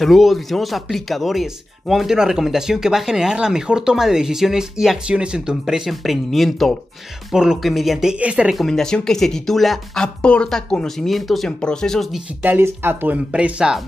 Saludos, mis aplicadores. Nuevamente una recomendación que va a generar la mejor toma de decisiones y acciones en tu empresa emprendimiento. Por lo que mediante esta recomendación que se titula Aporta conocimientos en procesos digitales a tu empresa.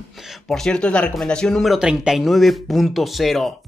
Por cierto, es la recomendación número 39.0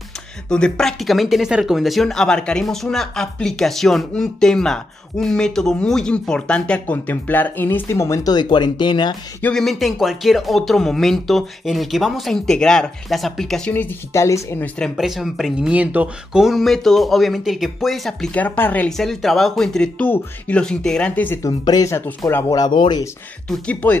donde prácticamente en esta recomendación abarcaremos una aplicación, un tema, un método muy importante a contemplar en este momento de cuarentena y obviamente en cualquier otro momento en el que vamos a integrar las aplicaciones digitales en nuestra empresa o emprendimiento con un método obviamente el que puedes aplicar para realizar el trabajo entre tú y los integrantes de tu empresa, tus colaboradores, tu equipo de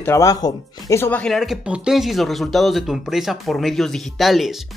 trabajo. Eso va a generar que potencies los resultados de tu empresa por medios digitales.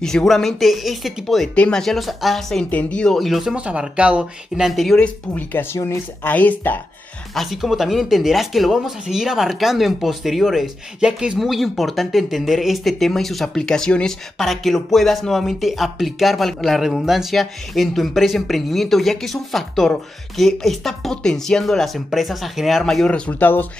Y seguramente este tipo de temas ya los has entendido y los hemos abarcado en anteriores publicaciones a esta. Así como también entenderás que lo vamos a seguir abarcando en posteriores, ya que es muy importante entender este tema y sus aplicaciones para que lo puedas nuevamente aplicar, la redundancia, en tu empresa emprendimiento, ya que es un factor que está potenciando a las empresas a generar mayores resultados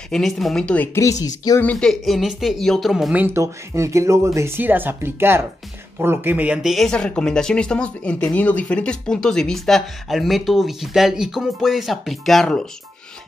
en este momento de crisis, y obviamente en este y otro momento en el que luego decidas aplicar. Por lo que mediante esas recomendaciones estamos entendiendo diferentes puntos de vista al método digital y cómo puedes aplicarlos.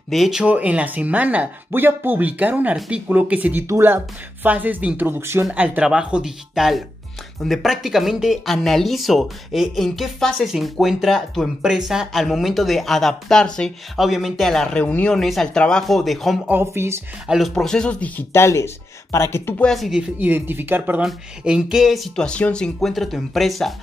De hecho, en la semana voy a publicar un artículo que se titula Fases de Introducción al Trabajo Digital donde prácticamente analizo eh, en qué fase se encuentra tu empresa al momento de adaptarse, obviamente, a las reuniones, al trabajo de home office, a los procesos digitales para que tú puedas identificar, perdón, en qué situación se encuentra tu empresa,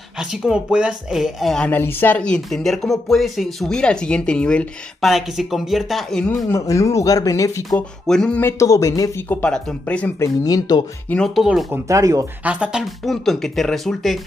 así como puedas eh, eh, analizar y entender cómo puedes eh, subir al siguiente nivel para que se convierta en un, en un, lugar benéfico o en un método benéfico para tu empresa, emprendimiento y no todo lo contrario, hasta tal punto en que te resulte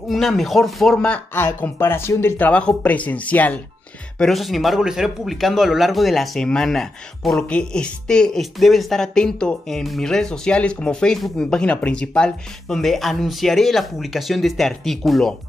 una mejor forma a comparación del trabajo presencial. Pero eso sin embargo lo estaré publicando a lo largo de la semana. Por lo que esté, debes estar atento en mis redes sociales como Facebook, mi página principal, donde anunciaré la publicación de este artículo.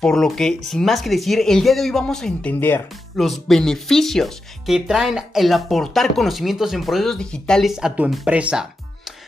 Por lo que, sin más que decir, el día de hoy vamos a entender los beneficios que traen el aportar conocimientos en procesos digitales a tu empresa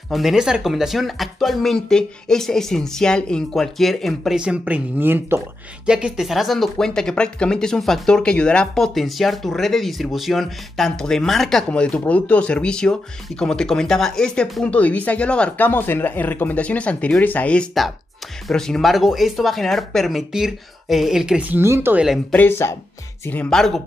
donde en esta recomendación actualmente es esencial en cualquier empresa emprendimiento, ya que te estarás dando cuenta que prácticamente es un factor que ayudará a potenciar tu red de distribución tanto de marca como de tu producto o servicio y como te comentaba este punto de vista ya lo abarcamos en, en recomendaciones anteriores a esta. Pero sin embargo, esto va a generar permitir eh, el crecimiento de la empresa. Sin embargo,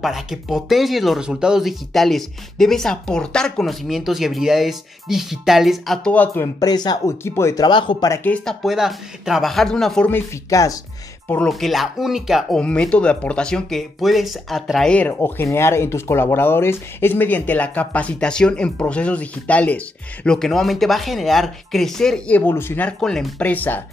para que potencies los resultados digitales, debes aportar conocimientos y habilidades digitales a toda tu empresa o equipo de trabajo para que ésta pueda trabajar de una forma eficaz por lo que la única o método de aportación que puedes atraer o generar en tus colaboradores es mediante la capacitación en procesos digitales, lo que nuevamente va a generar crecer y evolucionar con la empresa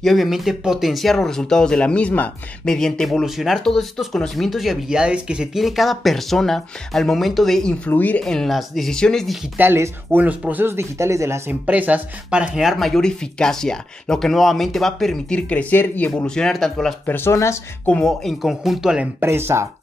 y obviamente potenciar los resultados de la misma. Mediante evolucionar todos estos conocimientos y habilidades que se tiene cada persona al momento de influir en las decisiones digitales o en los procesos digitales de las empresas para generar mayor eficacia, lo que nuevamente va a permitir crecer y evolucionar tanto las personas como en conjunto a la empresa.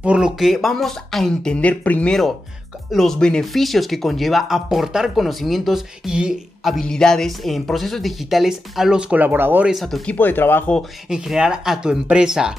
Por lo que vamos a entender primero los beneficios que conlleva aportar conocimientos y habilidades en procesos digitales a los colaboradores, a tu equipo de trabajo, en general a tu empresa.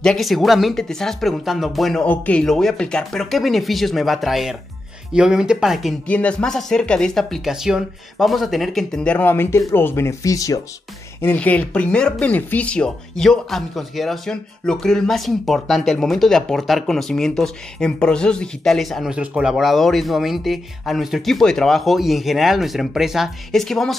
Ya que seguramente te estarás preguntando, bueno, ok, lo voy a aplicar, pero ¿qué beneficios me va a traer? Y obviamente para que entiendas más acerca de esta aplicación, vamos a tener que entender nuevamente los beneficios. En el que el primer beneficio, yo a mi consideración lo creo el más importante al momento de aportar conocimientos en procesos digitales a nuestros colaboradores nuevamente, a nuestro equipo de trabajo y en general a nuestra empresa, es que vamos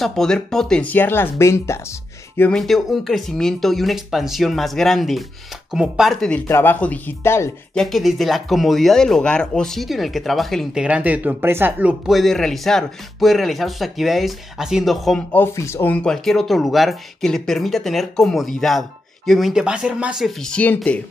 a poder potenciar las ventas y obviamente un crecimiento y una expansión más grande como parte del trabajo digital, ya que desde la comodidad del hogar o sitio en el que trabaja el integrante de tu empresa lo puede realizar, puede realizar sus actividades haciendo home office o en cualquier otro lugar que le permita tener comodidad y obviamente va a ser más eficiente.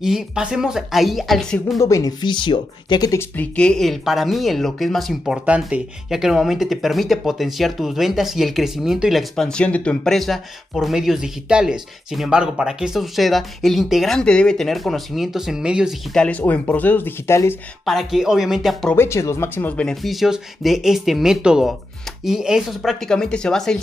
Y pasemos ahí al segundo beneficio, ya que te expliqué el para mí el lo que es más importante, ya que normalmente te permite potenciar tus ventas y el crecimiento y la expansión de tu empresa por medios digitales. Sin embargo, para que esto suceda, el integrante debe tener conocimientos en medios digitales o en procesos digitales para que obviamente aproveches los máximos beneficios de este método. Y eso prácticamente se basa en el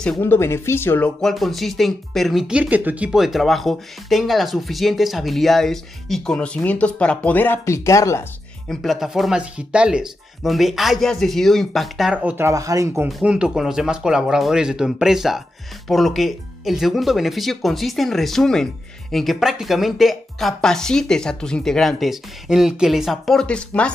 segundo beneficio, lo cual consiste en permitir que tu equipo de trabajo tenga las suficientes habilidades y conocimientos para poder aplicarlas en plataformas digitales, donde hayas decidido impactar o trabajar en conjunto con los demás colaboradores de tu empresa. Por lo que el segundo beneficio consiste en resumen, en que prácticamente capacites a tus integrantes, en el que les aportes más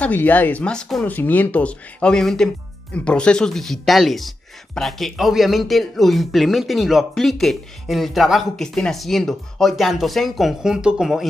habilidades, más conocimientos, obviamente en procesos digitales para que obviamente lo implementen y lo apliquen en el trabajo que estén haciendo, o tanto sea en conjunto como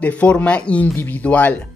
de forma individual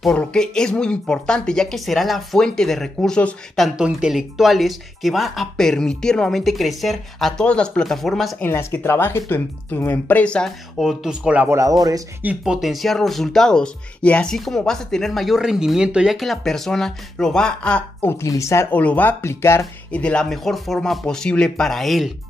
por lo que es muy importante ya que será la fuente de recursos tanto intelectuales que va a permitir nuevamente crecer a todas las plataformas en las que trabaje tu, em, tu, empresa o tus colaboradores y potenciar los resultados y así como vas a tener mayor rendimiento ya que la persona lo va a utilizar o lo va a aplicar de la mejor forma posible para él.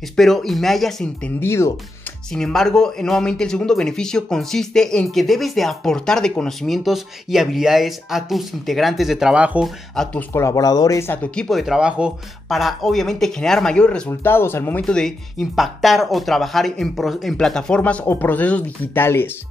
Espero y me hayas entendido. Sin embargo, eh, nuevamente el segundo beneficio consiste en que debes de aportar de conocimientos y habilidades a tus integrantes de trabajo, a tus colaboradores, a tu equipo de trabajo, para obviamente generar mayores resultados al momento de impactar o trabajar en, en plataformas o procesos digitales.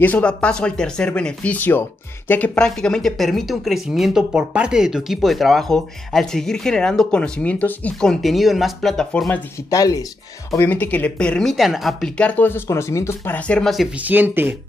Y eso da paso al tercer beneficio, ya que prácticamente permite un crecimiento por parte de tu equipo de trabajo al seguir generando conocimientos y contenido en más plataformas digitales. Obviamente que le permitan aplicar todos esos conocimientos para ser más eficiente.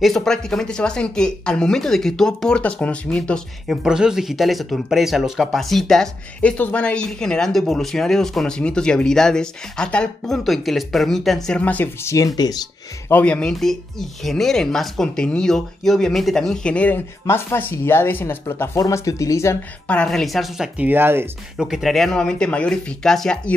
Esto prácticamente se basa en que al momento de que tú aportas conocimientos en procesos digitales a tu empresa, los capacitas, estos van a ir generando evolucionar esos conocimientos y habilidades a tal punto en que les permitan ser más eficientes. Obviamente y generen más contenido y obviamente también generen más facilidades en las plataformas que utilizan para realizar sus actividades, lo que traerá nuevamente mayor eficacia y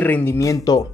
rendimiento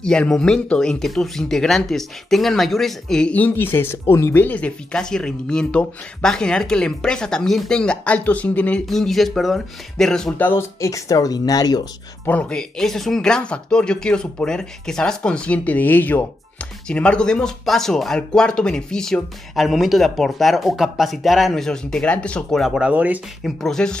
y al momento en que tus integrantes tengan mayores eh, índices o niveles de eficacia y rendimiento, va a generar que la empresa también tenga altos índices perdón, de resultados extraordinarios. Por lo que ese es un gran factor, yo quiero suponer que estarás consciente de ello. Sin embargo, demos paso al cuarto beneficio al momento de aportar o capacitar a nuestros integrantes o colaboradores en procesos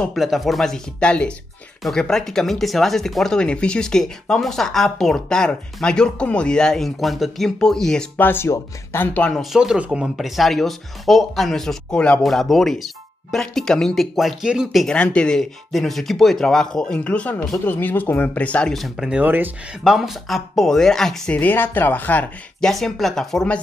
o plataformas digitales. Lo que prácticamente se basa este cuarto beneficio es que vamos a aportar mayor comodidad en cuanto a tiempo y espacio, tanto a nosotros como empresarios o a nuestros colaboradores prácticamente cualquier integrante de, nuestro equipo de trabajo, e incluso a nosotros mismos como empresarios, emprendedores, vamos a poder acceder a trabajar, ya sea en plataformas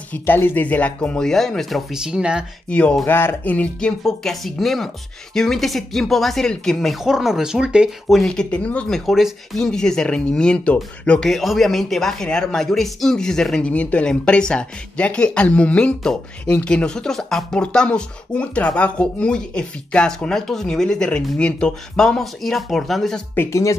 digitales desde la comodidad de nuestra oficina y hogar, en el tiempo que asignemos. Y obviamente ese tiempo va a ser el que mejor nos resulte o en el que tenemos mejores índices de rendimiento, lo que obviamente va a generar mayores índices de rendimiento en la empresa, ya que al momento en que nosotros aportamos un trabajo muy eficaz, con altos niveles de rendimiento, vamos a ir aportando esas pequeñas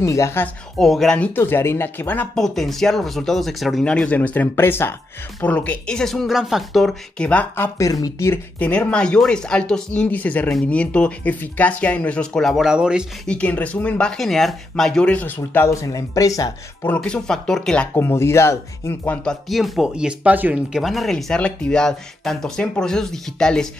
migajas o granitos de arena que van a potenciar los resultados extraordinarios de nuestra empresa. Por lo que ese es un gran factor que va a permitir tener mayores altos índices de rendimiento, eficacia en nuestros colaboradores y que en resumen va a generar mayores resultados en la empresa. Por lo que es un factor que la comodidad en cuanto a tiempo y espacio en el que van a realizar la actividad, tanto sea en procesos digitales,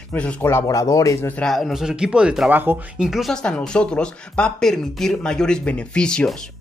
nuestros colaboradores, nuestra, nuestros equipo de trabajo, incluso hasta nosotros, va a permitir mayores beneficios.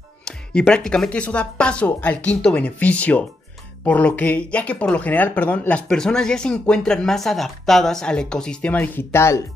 Y prácticamente eso da paso al quinto beneficio. Por lo que, ya que por lo general, perdón, las personas ya se encuentran más adaptadas al ecosistema digital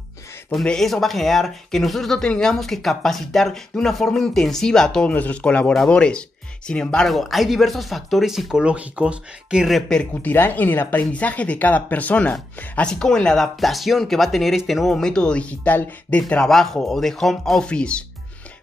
donde eso va a generar que nosotros no tengamos que capacitar de una forma intensiva a todos nuestros colaboradores. Sin embargo, hay diversos factores psicológicos que repercutirán en el aprendizaje de cada persona, así como en la adaptación que va a tener este nuevo método digital de trabajo o de home office.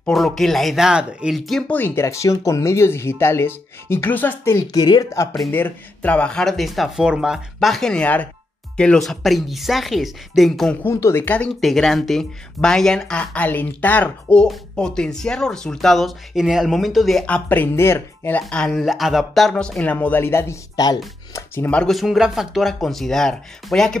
Por lo que la edad, el tiempo de interacción con medios digitales, incluso hasta el querer aprender trabajar de esta forma, va a generar que los aprendizajes en conjunto de cada integrante vayan a alentar o potenciar los resultados en el momento de aprender al adaptarnos en la modalidad digital. Sin embargo, es un gran factor a considerar, pues ya que,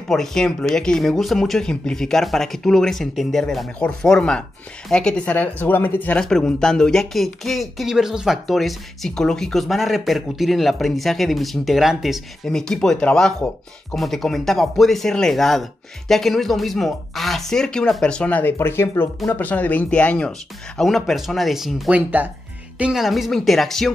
por ejemplo, ya que me gusta mucho ejemplificar para que tú logres entender de la mejor forma, ya que te seguramente te estarás preguntando, ya que ¿qué, qué diversos factores psicológicos van a repercutir en el aprendizaje de mis integrantes, de mi equipo de trabajo. Como te comentaba, puede ser la edad, ya que no es lo mismo hacer que una persona de, por ejemplo, una persona de 20 años a una persona de 50 tenga la misma interacción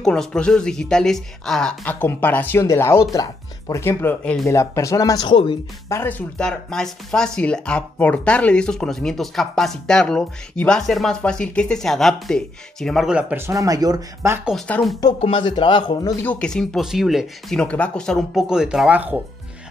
con los procesos digitales a, comparación de la otra. Por ejemplo, el de la persona más joven va a resultar más fácil aportarle de estos conocimientos, capacitarlo y va a ser más fácil que éste se adapte. Sin embargo, la persona mayor va a costar un poco más de trabajo. No digo que sea imposible, sino que va a costar un poco de trabajo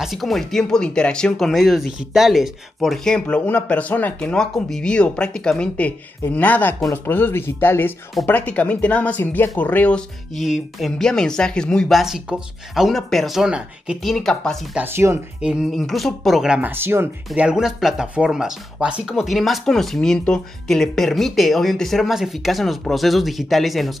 así como el tiempo de interacción con medios digitales. Por ejemplo, una persona que no ha convivido prácticamente en nada con los procesos digitales o prácticamente nada más envía correos y envía mensajes muy básicos a una persona que tiene capacitación en incluso programación de algunas plataformas o así como tiene más conocimiento que le permite obviamente ser más eficaz en los procesos digitales en los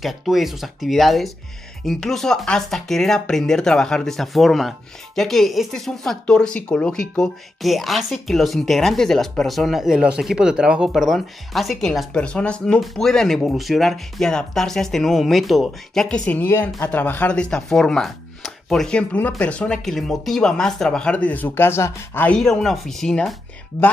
que actúe sus actividades incluso hasta querer aprender a trabajar de esta forma, ya que este es un factor psicológico que hace que los integrantes de las personas, de los equipos de trabajo, perdón, hace que las personas no puedan evolucionar y adaptarse a este nuevo método, ya que se niegan a trabajar de esta forma. Por ejemplo, una persona que le motiva más trabajar desde su casa a ir a una oficina va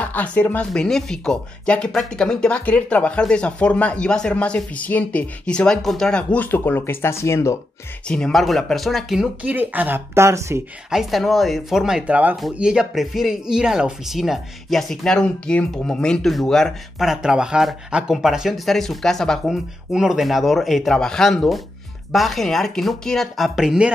a ser más benéfico, ya que prácticamente va a querer trabajar de esa forma y va a ser más eficiente y se va a encontrar a gusto con lo que está haciendo. Sin embargo, la persona que no quiere adaptarse a esta nueva forma de trabajo y ella prefiere ir a la oficina y asignar un tiempo, momento y lugar para trabajar a comparación de estar en su casa bajo un, ordenador eh, trabajando, va a generar que no quiera aprender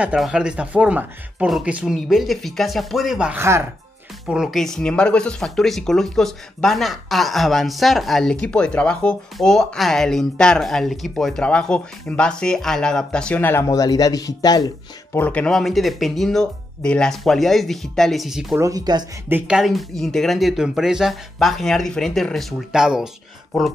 a trabajar de esta forma, por lo que su nivel de eficacia puede bajar. Por lo que, sin embargo, estos factores psicológicos van a, avanzar al equipo de trabajo o a alentar al equipo de trabajo en base a la adaptación a la modalidad digital. Por lo que nuevamente dependiendo de las cualidades digitales y psicológicas de cada integrante de tu empresa va a generar diferentes resultados. Por lo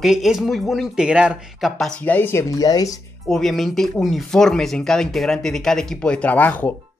que es muy bueno integrar capacidades y habilidades obviamente uniformes en cada integrante de cada equipo de trabajo.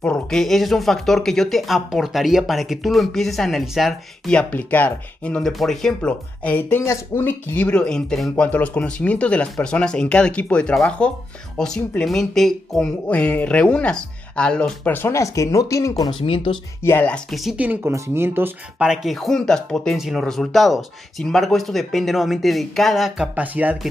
Por lo que ese es un factor que yo te aportaría para que tú lo empieces a analizar y aplicar. En donde, por ejemplo, eh, tengas un equilibrio entre en cuanto a los conocimientos de las personas en cada equipo de trabajo o simplemente con, eh, reúnas a las personas que no tienen conocimientos y a las que sí tienen conocimientos para que juntas potencien los resultados. Sin embargo, esto depende nuevamente de cada capacidad que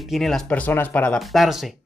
tienen las personas para adaptarse.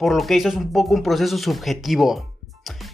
Por lo que eso es un poco un proceso subjetivo.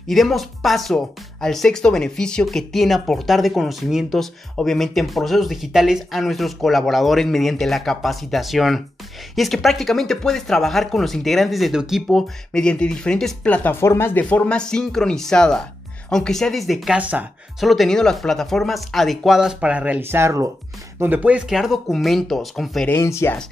Y demos paso al sexto beneficio que tiene aportar de conocimientos, obviamente en procesos digitales, a nuestros colaboradores mediante la capacitación. Y es que prácticamente puedes trabajar con los integrantes de tu equipo mediante diferentes plataformas de forma sincronizada aunque sea desde casa, solo teniendo las plataformas adecuadas para realizarlo, donde puedes crear documentos, conferencias,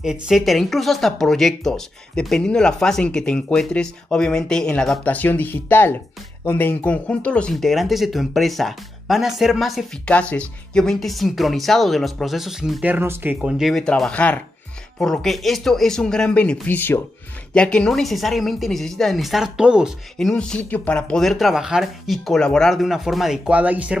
etcétera, incluso hasta proyectos, dependiendo de la fase en que te encuentres, obviamente en la adaptación digital, donde en conjunto los integrantes de tu empresa van a ser más eficaces y obviamente sincronizados en los procesos internos que conlleve trabajar. Por lo que esto es un gran beneficio, ya que no necesariamente necesitan estar todos en un sitio para poder trabajar y colaborar de una forma adecuada y ser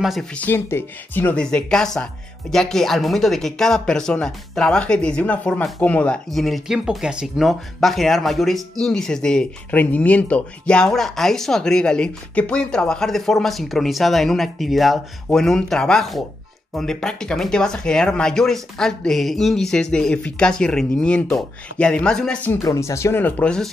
más eficiente, sino desde casa, ya que al momento de que cada persona trabaje desde una forma cómoda y en el tiempo que asignó va a generar mayores índices de rendimiento. Y ahora a eso agrégale que pueden trabajar de forma sincronizada en una actividad o en un trabajo donde prácticamente vas a generar mayores eh, índices de eficacia y rendimiento y además de una sincronización en los procesos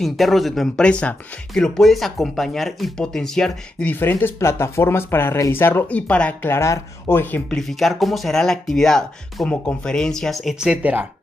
internos de tu empresa que lo puedes acompañar y potenciar de diferentes plataformas para realizarlo y para aclarar o ejemplificar cómo será la actividad como conferencias, etcétera.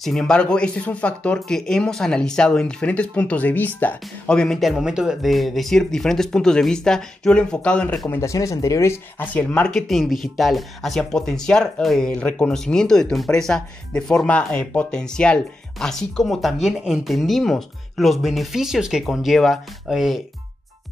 Sin embargo, este es un factor que hemos analizado en diferentes puntos de vista. Obviamente, al momento de decir diferentes puntos de vista, yo lo he enfocado en recomendaciones anteriores hacia el marketing digital, hacia potenciar eh, el reconocimiento de tu empresa de forma eh, potencial, así como también entendimos los beneficios que conlleva. Eh,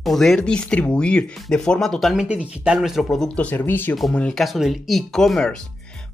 poder distribuir de forma totalmente digital nuestro producto o servicio, como en el caso del e-commerce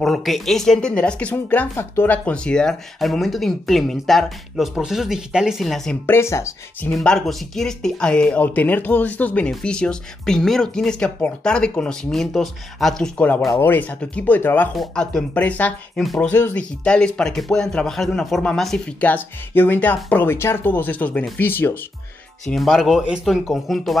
por lo que es, ya entenderás que es un gran factor a considerar al momento de implementar los procesos digitales en las empresas. Sin embargo, si quieres eh, obtener todos estos beneficios, primero tienes que aportar de conocimientos a tus colaboradores, a tu equipo de trabajo, a tu empresa en procesos digitales para que puedan trabajar de una forma más eficaz y obviamente aprovechar todos estos beneficios. Sin embargo, esto en conjunto va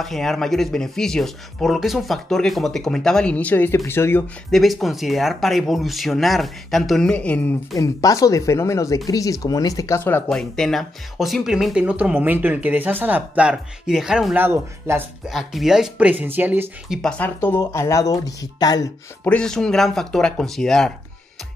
a generar mayores beneficios, por lo que es un factor que como te comentaba al inicio de este episodio, debes considerar para evolucionar, tanto en, paso de fenómenos de crisis como en este caso la cuarentena, o simplemente en otro momento en el que deseas adaptar y dejar a un lado las actividades presenciales y pasar todo al lado digital. Por eso es un gran factor a considerar.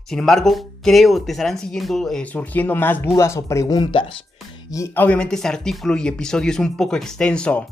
Sin embargo, creo te estarán siguiendo eh, surgiendo más dudas o preguntas. Y obviamente ese artículo y episodio es un poco extenso,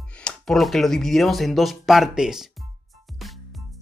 por lo que lo dividiremos en dos partes.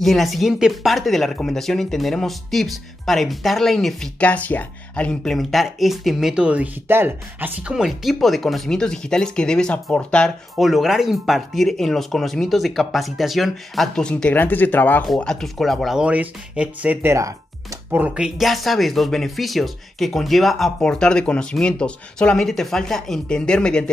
Y en la siguiente parte de la recomendación entenderemos tips para evitar la ineficacia al implementar este método digital, así como el tipo de conocimientos digitales que debes aportar o lograr impartir en los conocimientos de capacitación a tus integrantes de trabajo, a tus colaboradores, etc por lo que ya sabes los beneficios que conlleva aportar de conocimientos. Solamente te falta entender mediante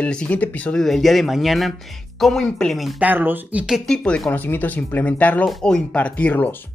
el siguiente episodio del día de mañana cómo implementarlos y qué tipo de conocimientos implementarlo o impartirlos.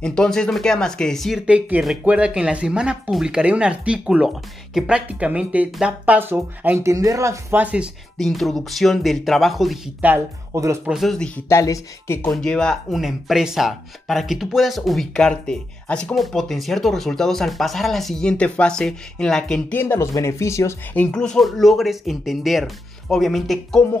Entonces no me queda más que decirte que recuerda que en la semana publicaré un artículo que prácticamente da paso a entender las fases de introducción del trabajo digital o de los procesos digitales que conlleva una empresa para que tú puedas ubicarte, así como potenciar tus resultados al pasar a la siguiente fase en la que entiendas los beneficios e incluso logres entender obviamente cómo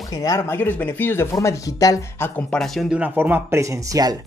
generar mayores beneficios de forma digital a comparación de una forma presencial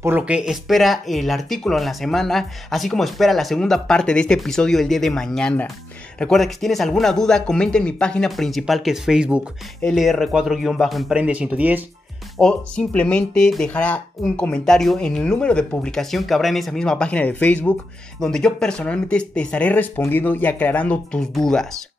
por lo que espera el artículo en la semana, así como espera la segunda parte de este episodio el día de mañana. Recuerda que si tienes alguna duda, comenta en mi página principal que es Facebook, LR4-Emprende110 o simplemente dejará un comentario en el número de publicación que habrá en esa misma página de Facebook, donde yo personalmente te estaré respondiendo y aclarando tus dudas.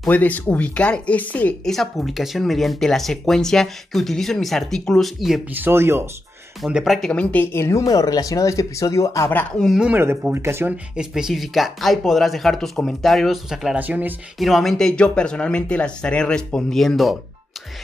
Puedes ubicar ese, esa publicación mediante la secuencia que utilizo en mis artículos y episodios donde prácticamente el número relacionado a este episodio habrá un número de publicación específica. Ahí podrás dejar tus comentarios, tus aclaraciones y nuevamente yo personalmente las estaré respondiendo.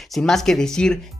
Sin más que decir,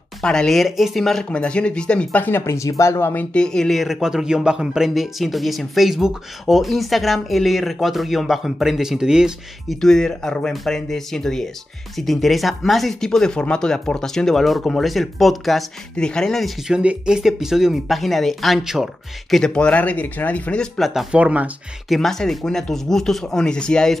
para leer este y más recomendaciones, visita mi página principal nuevamente LR4-Emprende 110 en Facebook o Instagram LR4-Emprende 110 y Twitter arroba Emprende 110. Si te interesa más este tipo de formato de aportación de valor como lo es el podcast, te dejaré en la descripción de este episodio mi página de Anchor, que te podrá redireccionar a diferentes plataformas que más se adecuen a tus gustos o necesidades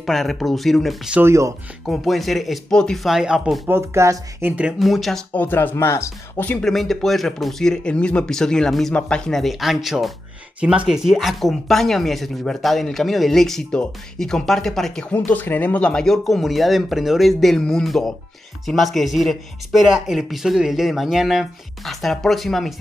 para reproducir un episodio, como pueden ser Spotify, Apple Podcast, entre muchas otras más o simplemente puedes reproducir el mismo episodio en la misma página de Anchor. Sin más que decir, acompáñame a esa libertad en el camino del éxito y comparte para que juntos generemos la mayor comunidad de emprendedores del mundo. Sin más que decir, espera el episodio del día de mañana. Hasta la próxima, mis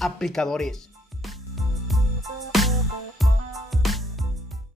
aplicadores.